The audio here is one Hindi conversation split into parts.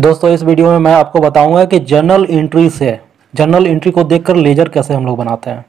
दोस्तों, इस वीडियो में मैं आपको बताऊँगा कि जर्नल एंट्री से जर्नल एंट्री को देखकर लेजर कैसे हम लोग बनाते हैं।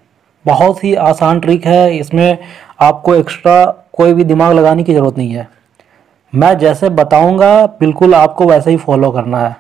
बहुत ही आसान ट्रिक है, इसमें आपको एक्स्ट्रा कोई भी दिमाग लगाने की ज़रूरत नहीं है। मैं जैसे बताऊँगा, बिल्कुल आपको वैसे ही फॉलो करना है।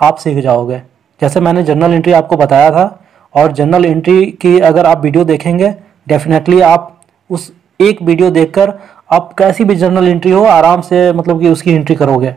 आप सीख जाओगे। जैसे मैंने जर्नल एंट्री आपको बताया था, और जर्नल एंट्री की अगर आप वीडियो देखेंगे डेफिनेटली आप उस एक वीडियो देखकर आप कैसी भी जर्नल एंट्री हो, आराम से मतलब कि उसकी एंट्री करोगे।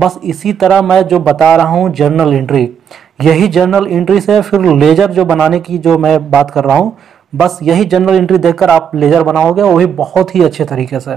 बस इसी तरह मैं जो बता रहा हूँ जर्नल एंट्री यही जर्नल एंट्री से फिर लेजर जो बनाने की जो मैं बात कर रहा हूँ, बस यही जर्नल एंट्री देखकर आप लेजर बनाओगे, वो भी बहुत ही अच्छे तरीके से।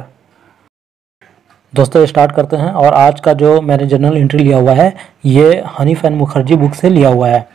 दोस्तों स्टार्ट करते हैं और आज का जो मैंने जर्नल एंट्री लिया हुआ है, ये हनी फ़ैन मुखर्जी बुक से लिया हुआ है।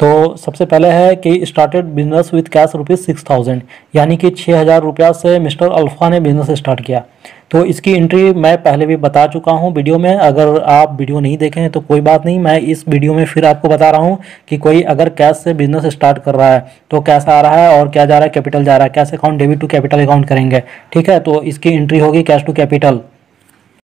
तो सबसे पहले है कि started business with cash rupees six thousand यानी कि छः हज़ार रुपया से मिस्टर अल्फ़ा ने बिज़नेस स्टार्ट किया। तो इसकी एंट्री मैं पहले भी बता चुका हूँ वीडियो में। अगर आप वीडियो नहीं देखे हैं तो कोई बात नहीं, मैं इस वीडियो में फिर आपको बता रहा हूँ कि कोई अगर कैश से बिज़नेस स्टार्ट कर रहा है तो कैसा आ रहा है और क्या जा रहा है कैपिटल जा रहा है cash account debit to capital account करेंगे, ठीक है? तो इसकी एंट्री होगी कैश टू कैपिटल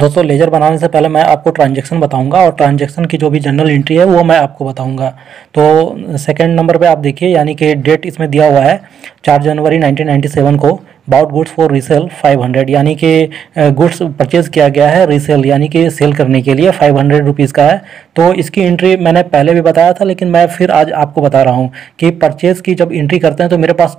दोस्तों लेजर बनाने से पहले मैं आपको ट्रांजेक्शन बताऊँगा और ट्रांजेक्शन की जो भी जनरल एंट्री है, वो मैं आपको बताऊँगा। तो सेकंड नंबर पे आप देखिए, यानी कि डेट इसमें दिया हुआ है, चार जनवरी 1997 को बाउट गुड्स फॉर रीसेल 500 यानी कि गुड्स परचेज किया गया है रीसेल यानी कि सेल करने के लिए फाइव हंड्रेड रुपीज़ का है। तो इसकी एंट्री मैंने पहले भी बताया था, लेकिन मैं फिर आज आपको बता रहा हूँ कि परचेज़ की जब एंट्री करते हैं तो मेरे पास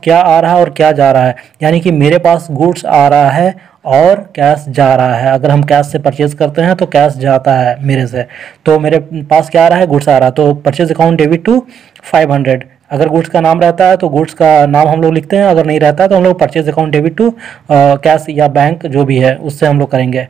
क्या आ रहा है और क्या जा रहा है। यानी कि मेरे पास गुड्स आ रहा है और कैश जा रहा है। अगर हम कैश से परचेज करते हैं तो कैश जाता है मेरे से। तो मेरे पास क्या आ रहा है? गुड्स आ रहा है। तो purchase account debit to five hundred अगर गुड्स का नाम रहता है तो गुड्स का नाम हम लोग लिखते हैं। अगर नहीं रहता है तो हम लोग purchase account debit to cash या बैंक जो भी है, उससे हम लोग करेंगे।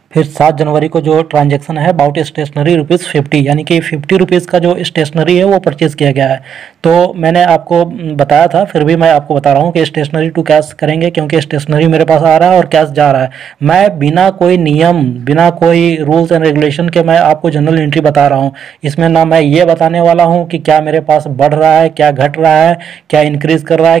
फिर सात जनवरी को जो ट्रांजेक्शन है अबाउट स्टेशनरी रुपीज़ फिफ्टी यानी कि फिफ्टी रुपीज़ का जो स्टेशनरी है, वो परचेज़ किया गया है। तो मैंने आपको बताया था, फिर भी मैं आपको बता रहा हूँ कि स्टेशनरी टू कैश करेंगे, क्योंकि स्टेशनरी मेरे पास आ रहा है और कैश जा रहा है। मैं बिना कोई नियम, बिना कोई रूल्स एंड रेगुलेशन के मैं आपको जनरल एंट्री बता रहा हूँ। इसमें ना मैं ये बताने वाला हूँ कि क्या मेरे पास बढ़ रहा है, क्या घट रहा है, क्या इंक्रीज़ कर रहा है,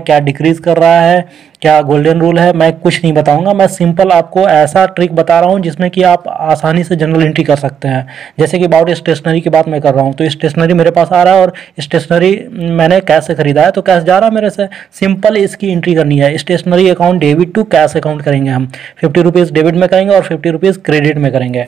क्या डिक्रीज़ कर रहा है क्या गोल्डन रूल है? मैं कुछ नहीं बताऊँगा। मैं सिंपल आपको ऐसा ट्रिक बता रहा हूँ जिसमें कि आप आसानी से जनरल एंट्री कर सकते हैं। जैसे कि अबाउट स्टेशनरी की बात मैं कर रहा हूँ तो स्टेशनरी मेरे पास आ रहा है और स्टेशनरी मैंने कैश से खरीदा है तो कैश जा रहा है मेरे से। सिंपल इसकी एंट्री करनी है। Stationery account debit to cash account करेंगे हम। फिफ्टी रुपीज़ डेबिट में करेंगे और फिफ्टी रुपीज़ क्रेडिट में करेंगे।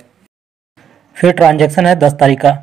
फिर ट्रांजेक्शन है दस तारीख का।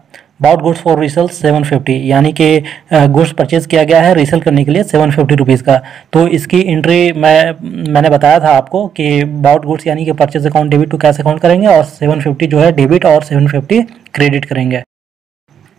Bought goods for resale seven fifty यानी कि गुड्स परचेज किया गया है रीसेल करने के लिए सेवन फिफ्टी रुपीज़ का। तो इसकी एंट्री मैं, मैंने बताया था आपको कि बाउट गुड्स यानी कि purchase account debit to cash account करेंगे और सेवन फिफ्टी जो है डेबिट और सेवन फिफ्टी क्रेडिट करेंगे।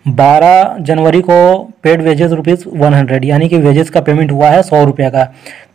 बारह जनवरी को paid wages rupees one hundred यानी कि वेजेस का पेमेंट हुआ है सौ रुपये का।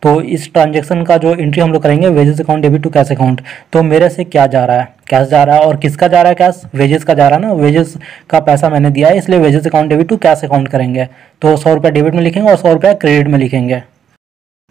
तो इस ट्रांजेक्शन का जो एंट्री हम लोग करेंगे wages account debit to cash account तो मेरे से क्या जा रहा है? कैश जा रहा है और किसका जा रहा है कैश वेजेस का जा रहा है ना? वेजेस का पैसा मैंने दिया है, इसलिए wages account debit to cash account करेंगे। तो सौ रुपये डेबिट में लिखेंगे और सौ रुपया क्रेडिट में लिखेंगे।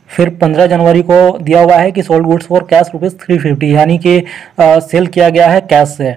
फिर पंद्रह जनवरी को दिया हुआ है कि sold goods for cash rupees three fifty यानी कि सेल किया गया है कैश से।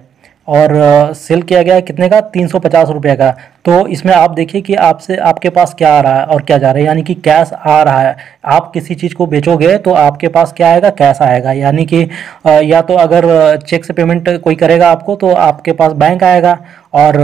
और सेल किया गया कितने का? तीन सौ पचास रुपये का। तो इसमें आप देखिए कि आपसे, आपके पास क्या आ रहा है और क्या जा रहा है। यानी कि कैश आ रहा है। आप किसी चीज़ को बेचोगे तो आपके पास क्या आएगा? कैश आएगा। यानी कि या तो अगर चेक से पेमेंट कोई करेगा आपको तो आपके पास बैंक आएगा। और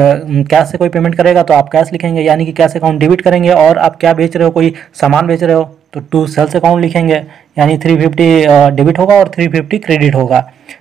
कैश से कोई पेमेंट करेगा तो आप कैश लिखेंगे, यानी कि कैश अकाउंट डेबिट करेंगे और आप क्या बेच रहे हो, कोई सामान बेच रहे हो तो टू सेल्स अकाउंट लिखेंगे, यानी थ्री फिफ्टी डेबिट होगा और थ्री फिफ्टी क्रेडिट होगा।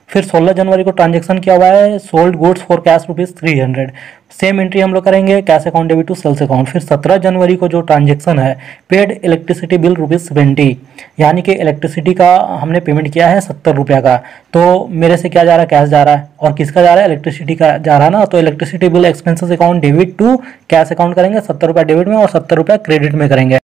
फिर सोलह जनवरी को ट्रांजेक्शन किया हुआ है, sold goods for cash rupees three hundred. Same entry हम लोग करेंगे cash account debit to sales account फिर सत्रह जनवरी को जो ट्रांजेक्शन है paid electricity bill rupees seventy यानी कि इलेक्ट्रिसिटी का हमने पेमेंट किया है सत्तर रुपया का. तो मेरे से क्या जा रहा है? कैश जा रहा है. और किसका जा रहा है? इलेक्ट्रिसिटी का जा रहा है ना? तो electricity bill expenses account debit to cash account करेंगे, सत्तर डेबिट में और सत्तर क्रेडिट में करेंगे.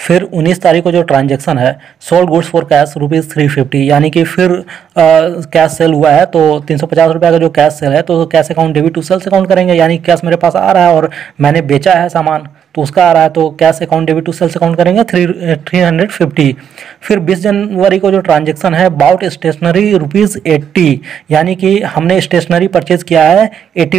फिर 19 तारीख को जो ट्रांजेक्शन है sold goods for cash rupees three fifty यानी कि फिर कैश सेल हुआ है तो तीन सौ पचास रुपये का जो कैश सेल है तो cash account debit to sales account करेंगे, यानी कैश मेरे पास आ रहा है और मैंने बेचा है सामान। तो उसका आ रहा है तो cash account debit to sales account करेंगे? थ्री थ्री हंड्रेड फिफ्टी फिर बीस जनवरी को जो ट्रांजेक्शन है बाउट स्टेशनरी रुपीज़ एट्टी यानी कि हमने स्टेशनरी परचेज किया है एट्टी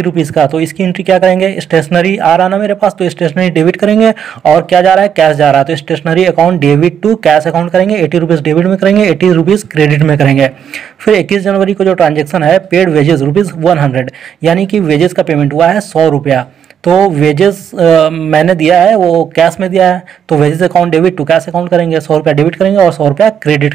रुपीज़ का। तो इसकी एंट्री क्या करेंगे? स्टेशनरी आ रहा ना मेरे पास तो स्टेशनरी डेबिट करेंगे। और क्या जा रहा है? कैश जा रहा है। तो stationery account debit to cash account करेंगे एटी रुपीज़ डेबिट में करेंगे एटी रुपीज़ क्रेडिट में करेंगे। फिर इक्कीस जनवरी को जो ट्रांजेक्शन है paid wages rupees one hundred यानी कि वेजेस का पेमेंट हुआ है सौ रुपया। तो वेजेस मैंने दिया है, वो कैश में दिया है तो wages account debit to cash account करेंगे, सौ रुपया डेबिट करेंगे और सौ रुपया क्रेडिट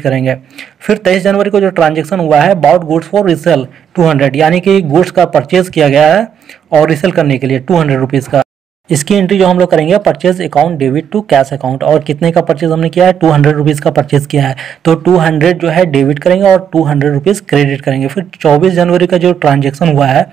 करेंगे। फिर तेईस जनवरी को जो ट्रांजेक्शन हुआ है about goods for resale two hundred यानी कि गुड्स का परचेज किया गया है, और रिसेल करने के लिए टू हंड्रेड रुपीज़ का। इसकी एंट्री जो हम लोग करेंगे purchase account debit to cash account और कितने का परचेज हमने किया है टू हंड्रेड रुपीज़ का परचेज किया है। तो टू हंड्रेड जो है डेबिट करेंगे और टू हंड्रेड रुपीज़ क्रेडिट करेंगे। फिर चौबीस जनवरी का जो ट्रांजेक्शन हुआ है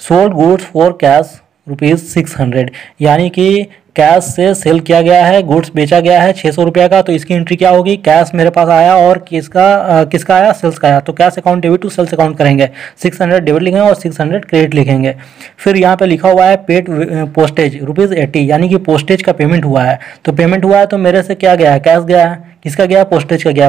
sold goods for cash rupees six hundred यानी कि कैश से सेल किया गया है गुड्स बेचा गया है छः सौ रुपये का तो इसकी एंट्री क्या होगी? कैश मेरे पास आया और किसका आ, किसका आया? सेल्स का आया। तो cash account debit to sales account करेंगे। सिक्स हंड्रेड डेबिट लिखेंगे और सिक्स हंड्रेड क्रेडिट लिखेंगे। फिर यहाँ पे लिखा हुआ है पेड पोस्टेज रुपीज़ एट्टी यानी कि पोस्टेज का पेमेंट हुआ है। तो पेमेंट हुआ है तो मेरे से क्या गया है? कैश गया है। किसका गया? पोस्टेज का गया।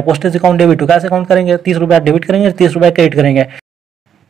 Postage account debit to cash account करेंगे। तीस रुपया डेबिट करेंगे तीस रुपया क्रेडिट करेंगे।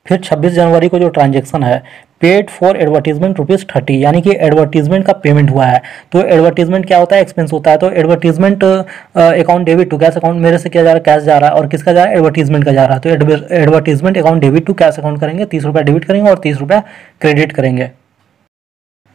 फिर 26 जनवरी को जो ट्रांजेक्शन है paid for advertisement rupees thirty यानी कि एडवर्टीजमेंट का पेमेंट हुआ है। तो एडवर्टीजमेंट क्या होता है? एक्सपेंस होता है। तो advertisement account debit to cash account मेरे से क्या जा रहा है? कैश जा रहा है। और किसका जा रहा है? एडवर्टीजमेंट का जा रहा है। तो advertisement account debit to cash account करेंगे। तीस रुपया डेबिट करेंगे और तीस रुपया क्रेडिट करेंगे।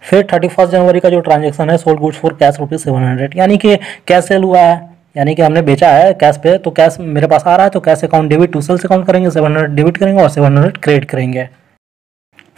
फिर थर्टी फ़र्स्ट जनवरी का जो ट्रांजेक्शन है sold goods for cash rupees seven hundred यानी कि कैश सेल हुआ है। यानी कि हमने बेचा है कैश पे। तो कैश मेरे पास आ रहा है। तो cash account debit to sales account करेंगे। सेवन हंड्रेड डेबिट करेंगे और सेवन हंड्रेड क्रेडिट करेंगे।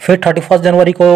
फिर थर्टी फ़र्स्ट जनवरी को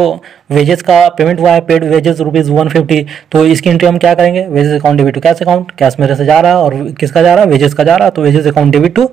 वेजेस का पेमेंट हुआ है paid wages rupees one fifty तो इसकी एंट्री हम क्या करेंगे? Wages account debit to cash account cash मेरे से जा रहा है और किसका जा रहा है? वेजेस का जा रहा है। तो wages account debit to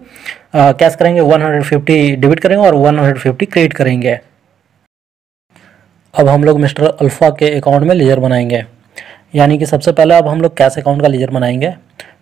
cash करेंगे। वन हंड्रेड फिफ्टी डेबिट करेंगे और वन हंड्रेड फिफ्टी क्रेडिट करेंगे। अब हम लोग मिस्टर अल्फ़ा के अकाउंट में लेजर बनाएँगे। यानी कि सबसे पहले अब हम लोग कैश अकाउंट का लेजर बनाएँगे।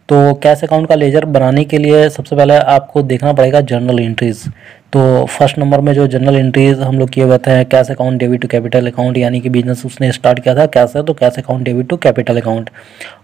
तो कैश अकाउंट का लेजर बनाने के लिए सबसे पहले आपको देखना पड़ेगा जर्नल एंट्रीज़ तो फ़र्स्ट नंबर में जो जनरल एंट्रीज हम लोग किए हुए थे, cash account, debit to capital account, यानी कि बिज़नेस उसने स्टार्ट किया था, कैश है तो cash account, debit to capital account.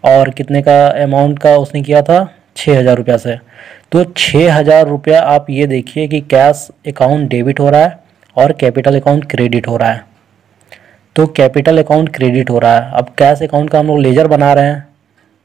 और कितने का अमाउंट का उसने किया था? छः हज़ार रुपया से। तो छः हज़ार रुपया आप ये देखिए कि कैश अकाउंट, डेबिट हो रहा है और कैपिटल अकाउंट, क्रेडिट हो रहा है। तो कैपिटल अकाउंट, क्रेडिट हो रहा है। अब कैश अकाउंट का हम लोग लेजर बना रहे हैं।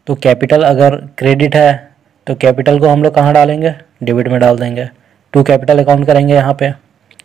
तो कैपिटल अगर क्रेडिट है तो कैपिटल को हम लोग कहाँ डालेंगे? डेबिट में डाल देंगे। टू कैपिटल अकाउंट करेंगे यहाँ पे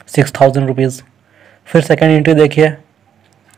सिक्स थाउज़ेंड रुपीज़ फिर सेकेंड एंट्री देखिए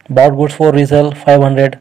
bought goods for resale five hundred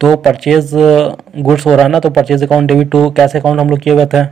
तो परचेज गुड्स हो रहा है ना तो purchase account debit to cash account हम लोग किए हुए थे।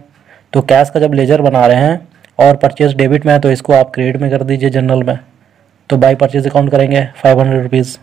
तो कैश का जब लेजर बना रहे हैं और परचेज डेबिट में है तो इसको आप क्रेडिट में कर दीजिए जनरल में। तो बाई परचेज अकाउंट करेंगे फाइव हंड्रेड रुपीज़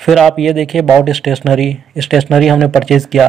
फिर आप ये देखिए बाउट स्टेशनरी स्टेशनरी हमने परचेज़ किया।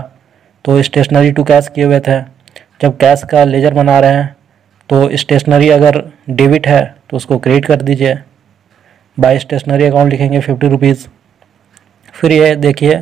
तो स्टेशनरी टू कैश किए हुए थे। जब कैश का लेजर बना रहे हैं तो स्टेशनरी अगर डेबिट है तो उसको क्रेडिट कर दीजिए। बाई स्टेशनरी अकाउंट लिखेंगे फिफ्टी रुपीज़ फिर ये देखिए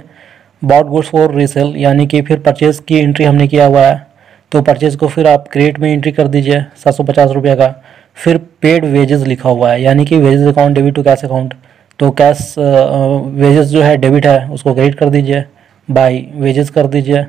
बाउट गुड्स फॉर रीसेल यानी कि फिर परचेज़ की एंट्री हमने किया हुआ है। तो परचेज़ को फिर आप क्रेडिट में एंट्री कर दीजिए, सात सौ पचास रुपये का। फिर पेड वेजेस लिखा हुआ है, यानी कि wages account debit to cash account तो कैश वेजेस जो है डेबिट है, उसको क्रेडिट कर दीजिए। बाई वेजेस कर दीजिए,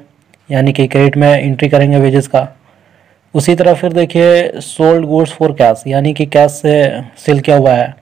यानी कि क्रेडिट में एंट्री करेंगे वेजेस का। उसी तरह फिर देखिए सोल्ड गुड्स फॉर कैश यानी कि कैश से सेल किया हुआ है।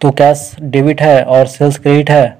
तो कैश डेबिट है और सेल्स क्रेडिट है।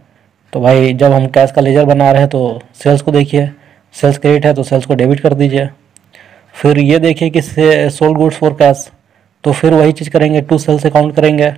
तो भाई, जब हम कैश का लेजर बना रहे हैं तो सेल्स को देखिए। सेल्स क्रेडिट है तो सेल्स को डेबिट कर दीजिए। फिर ये देखिए कि सोल्ड गुड्स फॉर कैश तो फिर वही चीज़ करेंगे टू सेल्स अकाउंट करेंगे।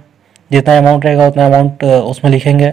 जितना अमाउंट रहेगा, उतना अमाउंट उसमें लिखेंगे।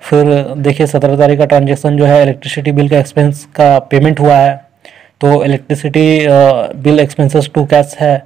फिर देखिए, सत्रह तारीख का ट्रांजेक्शन जो है इलेक्ट्रिसिटी बिल का एक्सपेंस का पेमेंट हुआ है। तो electricity bill expenses to cash है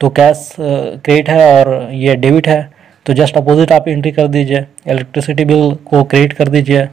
तो कैश क्रेडिट है और ये डेबिट है। तो जस्ट अपोजिट आप एंट्री कर दीजिए इलेक्ट्रिसिटी बिल को क्रेडिट कर दीजिए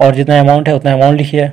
और जितना अमाउंट है उतना अमाउंट लिखिए।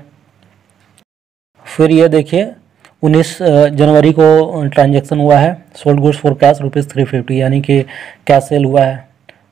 फिर ये देखिए 19 जनवरी को ट्रांजेक्शन हुआ है sold goods for cash rupees three fifty यानी कि कैश सेल हुआ है।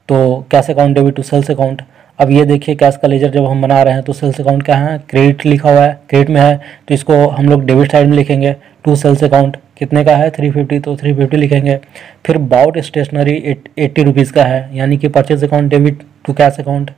तो cash account debit to sales account अब ये देखिए कैश का लेजर जब हम बना रहे हैं तो सेल्स अकाउंट क्या है क्रेडिट लिखा हुआ है, क्रेडिट में है तो इसको हम लोग डेबिट साइड में लिखेंगे। टू सेल्स अकाउंट, कितने का है? थ्री फिफ्टी तो थ्री फिफ्टी लिखेंगे। फिर बाउट स्टेशनरी एट्टी रुपीज़ का है, यानी कि purchase account, debit to cash account.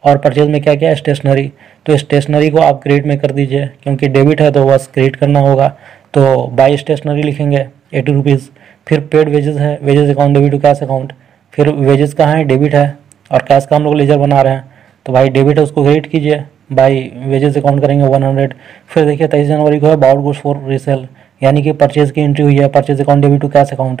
और परचेज में क्या क्या है स्टेशनरी। तो स्टेशनरी को आप क्रेडिट में कर दीजिए, क्योंकि डेबिट है तो बस क्रेडिट करना होगा। तो बाई स्टेशनरी लिखेंगे एटी रुपीज़ फिर पेड वेजेस है, wages account, debit to cash account. फिर वेजेस कहाँ है? डेबिट है, और कैश का हम लोग लेजर बना रहे हैं। तो भाई डेबिट है उसको क्रेडिट कीजिए। बाई वेजेस अकाउंट करेंगे वन हंड्रेड फिर देखिए तेईस जनवरी को है बाउट गुड्स फॉर रीसेल यानी कि परचेज की एंट्री हुई है purchase account debit to cash account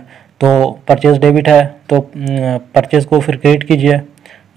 तो परचेज डेबिट है तो परचेज को फिर क्रेडिट कीजिए।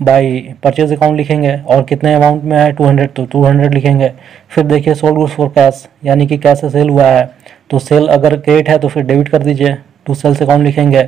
बाई परचेज अकाउंट लिखेंगे और कितने अमाउंट में है? टू हंड्रेड तो टू हंड्रेड लिखेंगे। फिर देखिए सोल्ड गुड्स फॉर कैश यानी कि कैश से सेल हुआ है। तो सेल अगर क्रेडिट है तो फिर डेबिट कर दीजिए। टू सेल्स अकाउंट लिखेंगे।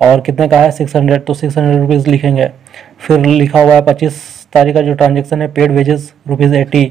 और कितने का है? सिक्स हंड्रेड तो सिक्स हंड्रेड रुपीज़ लिखेंगे। फिर लिखा हुआ है पच्चीस तारीख का जो ट्रांजेक्शन है paid wages rupees eighty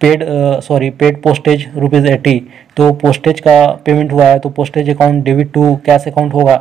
paid sorry paid postage rupees eighty तो पोस्टेज का पेमेंट हुआ है तो postage account debit to cash account होगा।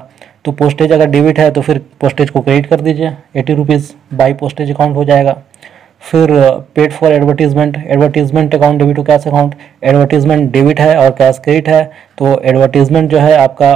तो पोस्टेज अगर डेबिट है तो फिर पोस्टेज को क्रेडिट कर दीजिए। Eighty rupees by postage account हो जाएगा। फिर paid for advertisement advertisement account debit to cash account advertisement debit है और कैश क्रेडिट है तो एडवर्टीजमेंट जो है आपका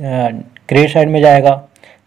क्रेडिट साइड में जाएगा।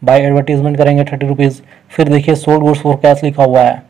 बाई एडवर्टीजमेंट करेंगे थर्टी रुपीज़ फिर देखिए सोल्ड गुड्स फॉर कैश लिखा हुआ है।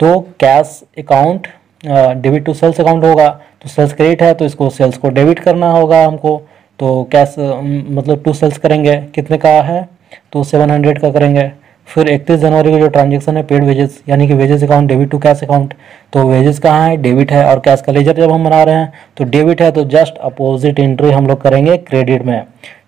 तो cash account debit to sales account होगा तो सेल्स क्रेडिट है तो इसको सेल्स को डेबिट करना होगा हमको। तो कैश मतलब टू सेल्स करेंगे, कितने का है? तो सेवन हंड्रेड का करेंगे। फिर इकतीस जनवरी को जो ट्रांजेक्शन है पेड वेजेस यानी कि wages account debit to cash account तो वेजेस कहाँ है? डेबिट है और कैश का लेजर जब हम बना रहे हैं तो डेबिट है तो जस्ट अपोजिट एंट्री हम लोग करेंगे क्रेडिट में।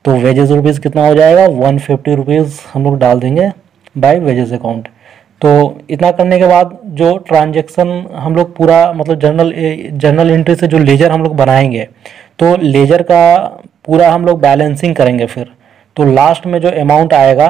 तो वेजेस रुपीज़ कितना हो जाएगा? वन फिफ्टी रुपीज़ हम लोग डाल देंगे बाय वेजेस अकाउंट तो इतना करने के बाद जो ट्रांजेक्शन हम लोग पूरा मतलब जनरल जनरल एंट्री से जो लेजर हम लोग बनाएँगे तो लेजर का पूरा हम लोग बैलेंसिंग करेंगे फिर। तो लास्ट में जो अमाउंट आएगा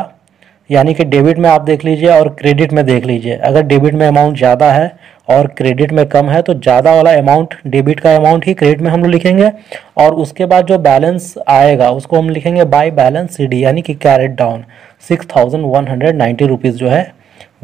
यानी कि डेबिट में आप देख लीजिए और क्रेडिट में देख लीजिए। अगर डेबिट में अमाउंट ज़्यादा है और क्रेडिट में कम है तो ज़्यादा वाला अमाउंट डेबिट का अमाउंट ही क्रेडिट में हम लोग लिखेंगे और उसके बाद जो बैलेंस आएगा, उसको हम लिखेंगे बाय बैलेंस सीडी यानी कि carried down six thousand one hundred ninety rupees जो है,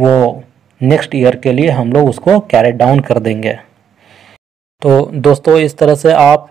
वो नेक्स्ट ईयर के लिए हम लोग उसको कैरेट डाउन कर देंगे। तो दोस्तों, इस तरह से आप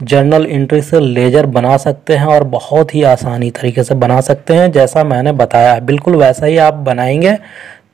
जर्नल एंट्री से लेजर बना सकते हैं और बहुत ही आसानी तरीके से बना सकते हैं जैसा मैंने बताया। है बिल्कुल वैसा ही आप बनाएँगे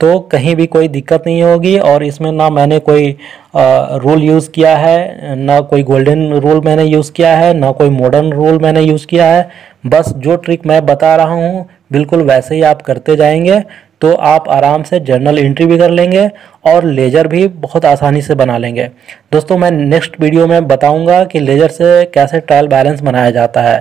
तो कहीं भी कोई दिक्कत नहीं होगी और इसमें ना मैंने कोई आ, रूल यूज़ किया है ना कोई गोल्डन रूल मैंने यूज़ किया है ना कोई मॉडर्न रूल मैंने यूज़ किया है। बस जो ट्रिक मैं बता रहा हूँ बिल्कुल वैसे ही आप करते जाएँगे। तो आप आराम से जर्नल एंट्री भी कर लेंगे और लेजर भी बहुत आसानी से बना लेंगे। दोस्तों, मैं नेक्स्ट वीडियो में बताऊँगा कि लेजर से कैसे ट्रायल बैलेंस बनाया जाता है।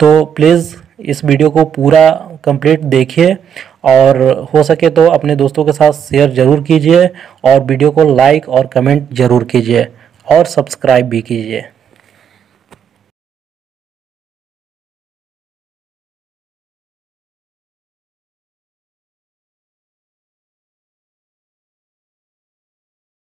तो प्लीज़ इस वीडियो को पूरा कंप्लीट देखिए और हो सके तो अपने दोस्तों के साथ शेयर ज़रूर कीजिए और वीडियो को लाइक और कमेंट ज़रूर कीजिए और सब्सक्राइब भी कीजिए।